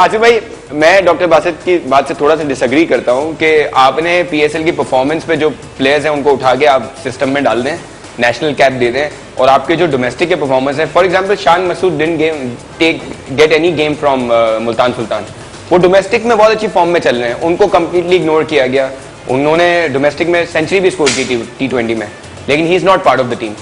आसिफ भाई, मैं डॉक्टर बासित की बात से थोड़ा सा डिसएग्री करता हूँ कि आपने पीएसएल की परफॉर्मेंस पे जो प्लेयर्स हैं उनको उठा के आप सिस्टम में डाल दें नेशनल कैप दे दें, और आपके जो डोमेस्टिक के परफॉर्मेंस हैं फॉर एग्जांपल शान मसूद डिन game take get any game from Multan Sultan वो डोमेस्टिक में बहुत अच्छी फॉर्म में चल रहे हैं, उनको कंप्लीटली इग्नोर किया गया। उन्होंने डोमेस्टिक में सेंचुरी भी स्कोर की थी टी ट्वेंटी में, लेकिन he is not part of the team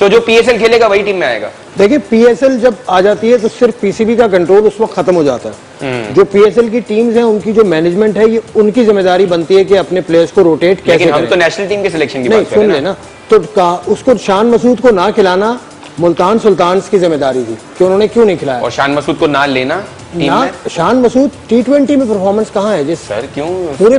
तो जो पीएसएल खेलेगा वही टीम में आएगा। देखिए पीएसएल जब आ जाती है तो सिर्फ़ पीसीबी का कंट्रोल उस वक्त खत्म हो जाता है। हम्म। जो पीएसएल की टीम्स हैं उनकी जो मैनेजमेंट है ये उनकी ज़िम्मेदारी बनती है कि अपने प्लेयर्स को रोटेट कैसे लेकिन हम तो नेशनल टीम के सिलेक्शन की नहीं बात सुन लेना। तो का- उसको शान मसूद को ना खिलाना मुल्तान सुल्तान की ज़िम्मेदारी थी कि उन्होंने क्यों नहीं खिलाया। और शान मसूद को ना लेना टीम ना में? शान मसूद टी ट्वेंटी में परफॉर्मेंस कहाँ है? जिस सर क्यों? पूरे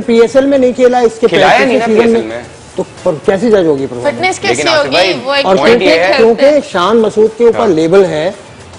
पीएसएल में नहीं खेला इसके खिलाया नहीं ना PSL में। तो पर कैसी जज होगी फिटनेस कैसी होगी वो एक और क्योंकि शान मसूद के ऊपर हाँ। लेबल है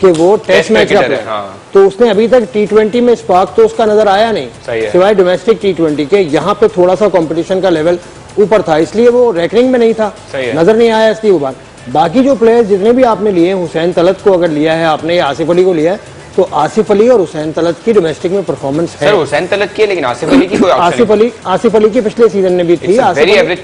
कि वो टेस्ट मैच का है। हाँ। तो उसने अभी तक टी ट्वेंटी में स्पार्क तो उसका नज़र आया नहीं है। सिवाय डोमेस्टिक टी ट्वेंटी के यहाँ पे थोड़ा सा कंपटीशन का लेवल ऊपर था इसलिए वो रैंकिंग में नहीं था नज़र नहीं आया इसलिए वो बात बाकी जो प्लेयर्स जितने भी आपने लिए हुसैन तलत को अगर लिया है आपने या आसिफ अली को लिया है तो आसिफ अली और हुसैन तलत की डोमेस्टिक में परफॉर्मेंस है। सर हुसैन तलत की है, लेकिन आसिफ अली की कोई आसिफ अली आसिफ अली की पिछले सीज़न में भी थी। वेरी एवरेज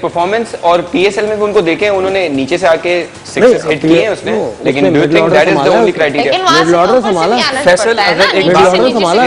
परफॉर्मेंस और पीएसएल में भी उनको देखे उन्होंने नीचे से आके सिक्सेस हिट किए हैं उसने। लेकिन do think that is the only criteria संभाला फैसल एक ऑर्डर संभाला।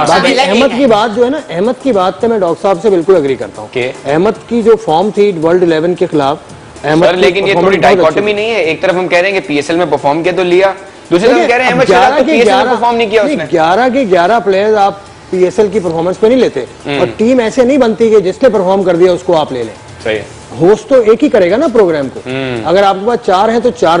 बाकी अहमद की बात जो है ना अहमद की बात पे मैं डॉक्टर साहब से बिल्कुल एग्री करता हूँ। अहमद की जो फॉर्म थी वर्ल्ड इलेवन के खिलाफ अहमद सर लेकिन ये थोड़ी डाइकोटमी नहीं है। एक तरफ़ हम कह रहे हैं कि पीएसएल में परफॉर्म किया तो लिया दूसरी तरफ़ हम कह रहे हैं अहमद शहजाद तो पीएसएल में परफॉर्म नहीं किया उसने। ग्यारह के ग्यारह प्लेयर्स आप पीएसएल की परफॉर्मेंस पे नहीं लेते। हम्म। और टीम ऐसे नहीं बनती कि जिसने परफॉर्म कर दिया उसको आप ले लें। सही है। होस्ट तो एक ही करेगा ना प्रोग्राम को। अगर आपके पास चार है तो चार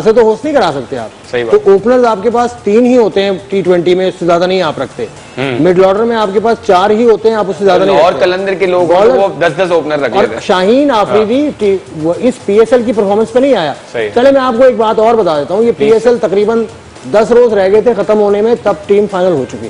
से तो होस्ट नहीं करा सकते आप। हम्म। सही बात। तो ओपनर्स आपके पास तीन ही होते हैं टी ट्वेंटी में उससे ज़्यादा नहीं आप रखते। हम्म। मिडल ऑर्डर में आपके पास चार ही होते हैं आप उससे ज़्यादा नहीं और कलंदर के लोग Bowler- वो दस दस ओपनर रख और शाहीन आफरीदी वो इस पीएसएल की परफॉर्मेंस पे नहीं आया। चले मैं आपको एक बात और बता देता हूँ। ये पीएसएल तकरीबन दस रोज रह गए थे खत्म होने में तब टीम फाइनल हो चुकी।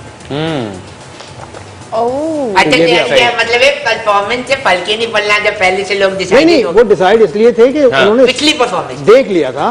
अच्छा ये- सही ये मतलब परफॉर्मेंस से फल के नहीं पड़ना जब पहले से लोग नहीं नहीं वो डिसाइड इसलिए थे कि हाँ। उन्होंने पिछली परफॉर्मेंस देख लिया था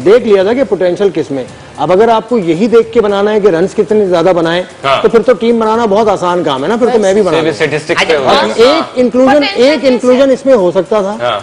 देख लिया था कि पोटेंशियल किसमें। अब अगर आपको यही देख के बनाना है कि रन कितने ज़्यादा बनाए हाँ। तो फिर तो टीम बनाना बहुत आसान काम है ना फिर तो मैं भी बना अच्छा। एक इंक्लूजन एक इंक्लूजन इसमें हो सकता था। हाँ।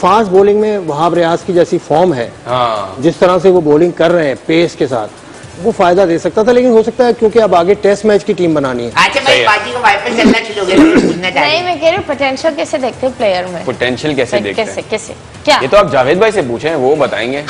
फास्ट बॉलिंग में वहाब रियाज की जैसी फॉर्म है हाँ। जिस तरह से वो बॉलिंग कर रहे हैं पेस के साथ वो फ़ायदा दे सकता था लेकिन हो सकता है क्योंकि अब आगे टेस्ट मैच की टीम बनानी है। अच्छा भाई है। बाजी को वाइपर चलना शुरू हो गया नहीं मैं कह रही हूँ पोटेंशियल कैसे देखते हैं प्लेयर में? पोटेंशियल कैसे देखते कैसे हैं? कैसे? क्या? ये तो आप जावेद भाई से पूछे वो बताएँगे।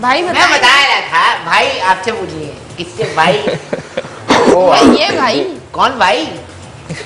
भाई मैं बता रहा था भाई आपसे पूछिए किससे? भाई। भाई ये भाई। कौन भाई?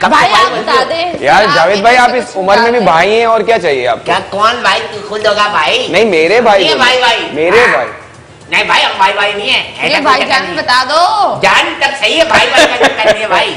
भाई आप बता दे यार जावेद भाई आप इस उम्र में भी भाई हैं और क्या चाहिए आपको? क्या कौन भाई? तू खुद होगा भाई। नहीं मेरे भाई भाई भाई। मेरे हाँ। भाई। नहीं भाई हम भाई भाई नहीं है। ये भाई जान बता दो। जान तक सही है भाई भाई का चक्कर है भाई।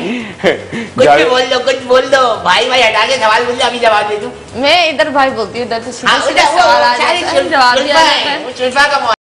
कुछ भी बोल दो कुछ बोल दो। भाई भाई हटा के सवाल बोल दो अभी जवाब दे दूँ। मैं इधर भाई बोलती हूँ इधर तो सीधा हाँ, सवाल आ सारी जाता है।